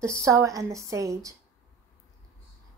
The sower and the seed.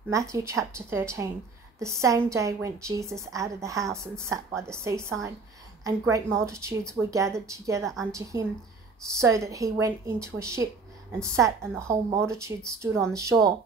Matthew chapter 13. The same day went Jesus out of the house and sat by the seaside, and great multitudes were gathered together unto him, so that he went into a ship and sat, and the whole multitude stood on the shore.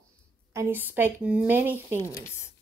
And he spake many things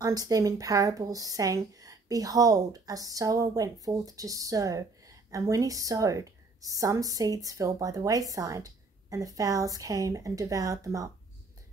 unto them in parables, saying, Behold, a sower went forth to sow, and when he sowed, some seeds fell by the wayside, and the fowls came and devoured them up.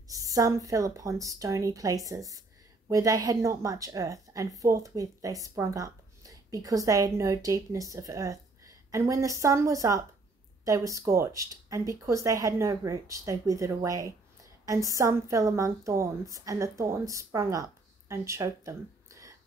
Some fell upon stony places, where they had not much earth, and forthwith they sprung up, because they had no deepness of earth. And when the sun was up, they were scorched, and because they had no root, they withered away. And some fell among thorns, and the thorns sprung up and choked them.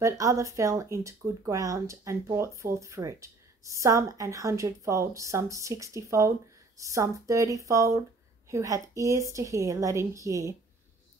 But other fell into good ground and brought forth fruit, some an hundredfold, some sixtyfold, some thirtyfold. Who hath ears to hear, let him hear.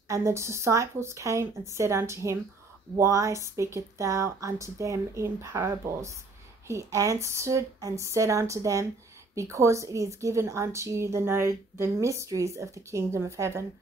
And the disciples came and said unto him, Why speakest thou unto them in parables? He answered and said unto them, Because it is given unto you the know the mysteries of the kingdom of heaven,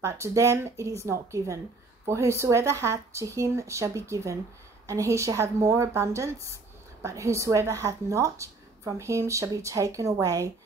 but to them it is not given. For whosoever hath, to him shall be given, and he shall have more abundance. But whosoever hath not, from him shall be taken away,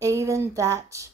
even that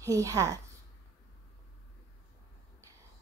he hath.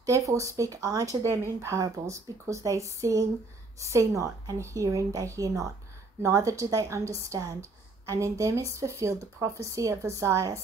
Therefore speak I to them in parables, because they seeing see not, and hearing they hear not, neither do they understand. And in them is fulfilled the prophecy of Isaiah,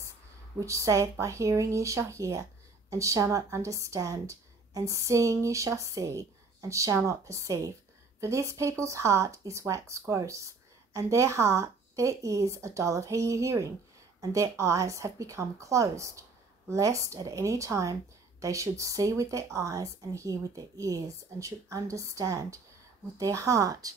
which saith, By hearing ye shall hear, and shall not understand, and seeing ye shall see, and shall not perceive. For this people's heart is waxed gross, and their heart, their ears are dull of hearing, and their eyes have become closed, lest at any time they should see with their eyes and hear with their ears, and should understand with their heart,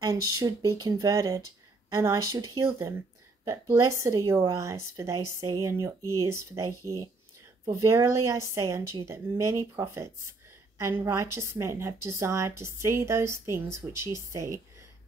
and should be converted, and I should heal them. But blessed are your eyes, for they see, and your ears, for they hear. For verily I say unto you that many prophets and righteous men have desired to see those things which ye see,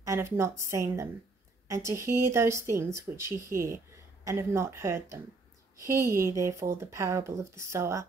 and have not seen them, and to hear those things which ye hear, and have not heard them. Hear ye therefore the parable of the sower.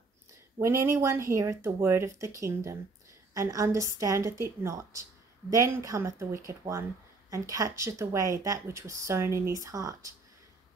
When any one heareth the word of the kingdom, and understandeth it not, then cometh the wicked one, and catcheth away that which was sown in his heart.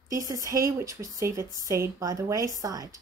This is he which receiveth seed by the wayside.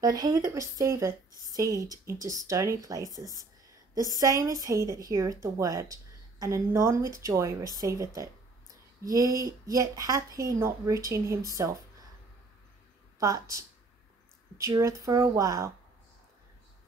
But he that receiveth seed into stony places, the same is he that heareth the word, and anon with joy receiveth it. Ye, yet hath he not root in himself, but dureth for a while.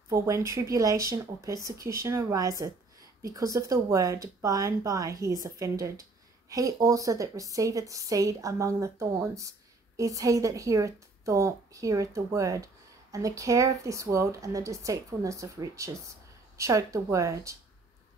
For when tribulation or persecution ariseth because of the word, by and by he is offended. He also that receiveth seed among the thorns is he that heareth, th- heareth the word, and the care of this world and the deceitfulness of riches choke the word,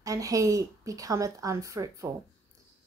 and he becometh unfruitful.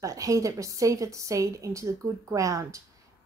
But he that receiveth seed into the good ground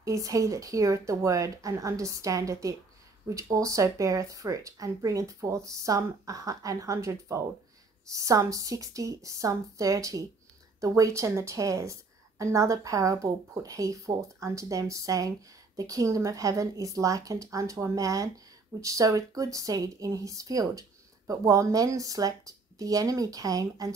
is he that heareth the word and understandeth it, which also beareth fruit, and bringeth forth some an hundredfold, some sixty, some thirty. The wheat and the tares. Another parable put he forth unto them, saying, The kingdom of heaven is likened unto a man which soweth good seed in his field. But while men slept, the enemy came and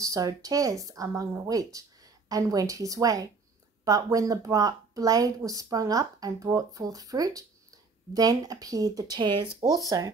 sowed tares among the wheat, and went his way. But when the blade was sprung up and brought forth fruit, then appeared the tares also.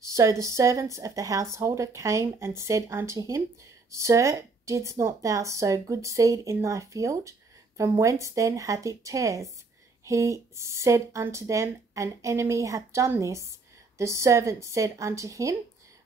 So the servants of the householder came and said unto him, Sir, didst not thou sow good seed in thy field? From whence then hath it tares? He said unto them, An enemy hath done this. The servant said unto him,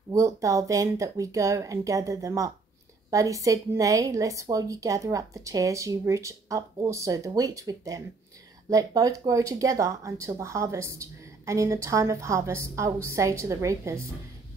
Wilt thou then that we go and gather them up? But he said, Nay, lest while you gather up the tares, you root up also the wheat with them. Let both grow together until the harvest. And in the time of harvest I will say to the reapers,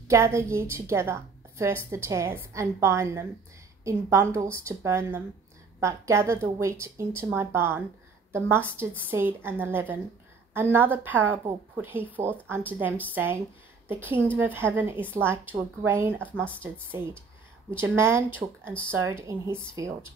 Gather ye together first the tares, and bind them in bundles to burn them, but gather the wheat into my barn, the mustard seed and the leaven. Another parable put he forth unto them, saying, The kingdom of heaven is like to a grain of mustard seed, which a man took and sowed in his field,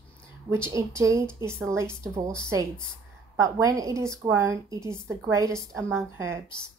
which indeed is the least of all seeds, But when it is grown, it is the greatest among herbs,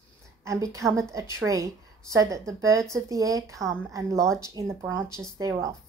and becometh a tree, so that the birds of the air come and lodge in the branches thereof.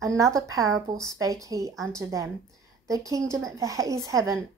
Another parable spake he unto them The kingdom of heaven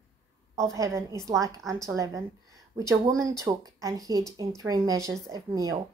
of heaven is like unto leaven, which a woman took and hid in three measures of meal,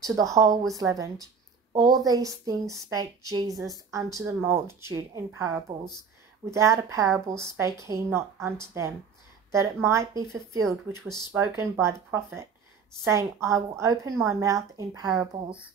till the whole was leavened. All these things spake Jesus unto the multitude in parables. Without a parable spake he not unto them that it might be fulfilled which was spoken by the prophet, saying, I will open my mouth in parables.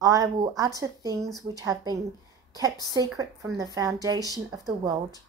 I will utter things which have been kept secret from the foundation of the world.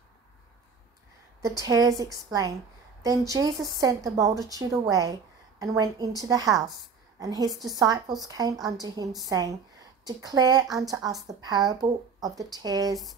The tares explain. Then Jesus sent the multitude away and went into the house, and his disciples came unto him, saying, Declare unto us the parable of the tares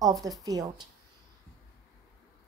of the field.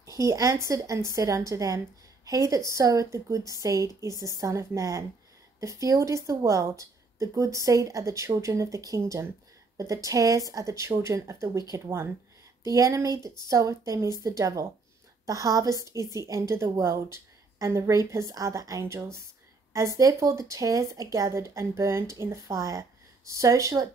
He answered and said unto them, He that soweth the good seed is the Son of Man. The field is the world, the good seed are the children of the kingdom, but the tares are the children of the wicked one. The enemy that soweth them is the devil. The harvest is the end of the world, and the reapers are the angels. As therefore the tares are gathered and burned in the fire, so shall it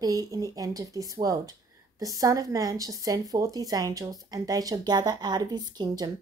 be in the end of this world. The Son of Man shall send forth his angels, and they shall gather out of his kingdom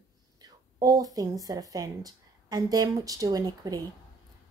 all things that offend, and them which do iniquity,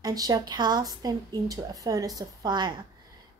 and shall cast them into a furnace of fire.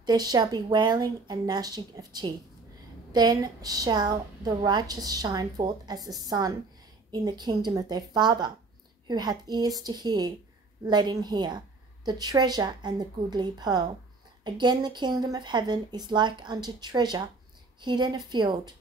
There shall be wailing and gnashing of teeth. Then shall the righteous shine forth as the sun in the kingdom of their Father. Who hath ears to hear, let him hear. The treasure and the goodly pearl. Again, the kingdom of heaven is like unto treasure hid in a field,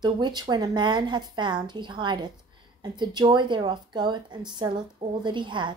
the which when a man hath found he hideth, and for joy thereof goeth and selleth all that he hath,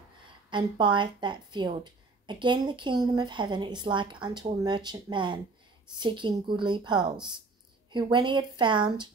and buyeth that field. Again the kingdom of heaven is like unto a merchant man seeking goodly pearls, who when he had found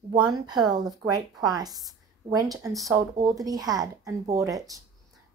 one pearl of great price, went and sold all that he had, and bought it.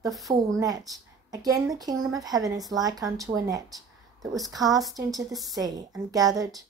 The full net. Again the kingdom of heaven is like unto a net that was cast into the sea, and gathered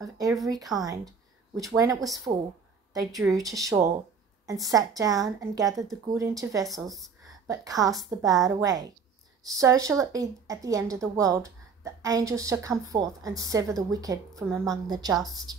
of every kind, which when it was full, they drew to shore, and sat down and gathered the good into vessels, but cast the bad away. So shall it be at the end of the world. The angels shall come forth and sever the wicked from among the just,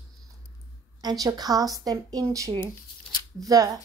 and shall cast them into the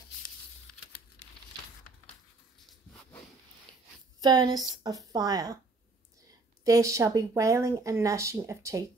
furnace of fire. There shall be wailing and gnashing of teeth.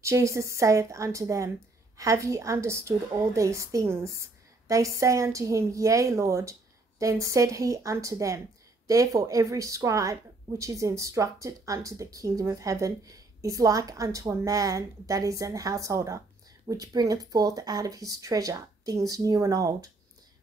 Jesus saith unto them, Have ye understood all these things? They say unto him, Yea, Lord. Then said he unto them, Therefore every scribe which is instructed unto the kingdom of heaven is like unto a man that is an householder, which bringeth forth out of his treasure things new and old,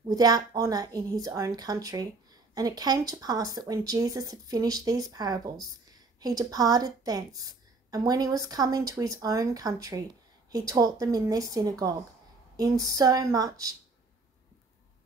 without honour in his own country. And it came to pass that when Jesus had finished these parables, he departed thence and when he was come into his own country, he taught them in their synagogue, in so much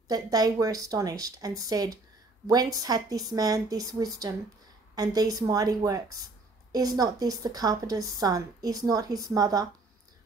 that they were astonished, and said, Whence hath this man this wisdom and these mighty works? Is not this the carpenter's son? Is not his mother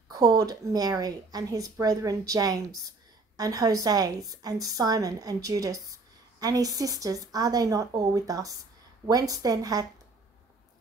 called Mary, and his brethren James, and Joses, and Simon, and Judas, and his sisters, are they not all with us? Whence then hath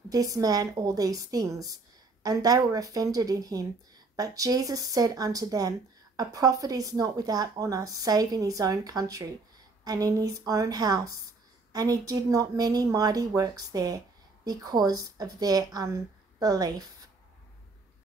this man all these things. And they were offended in him. But Jesus said unto them, A prophet is not without honour, save in his own country, and in his own house. And he did not many mighty works there, because of their unbelief.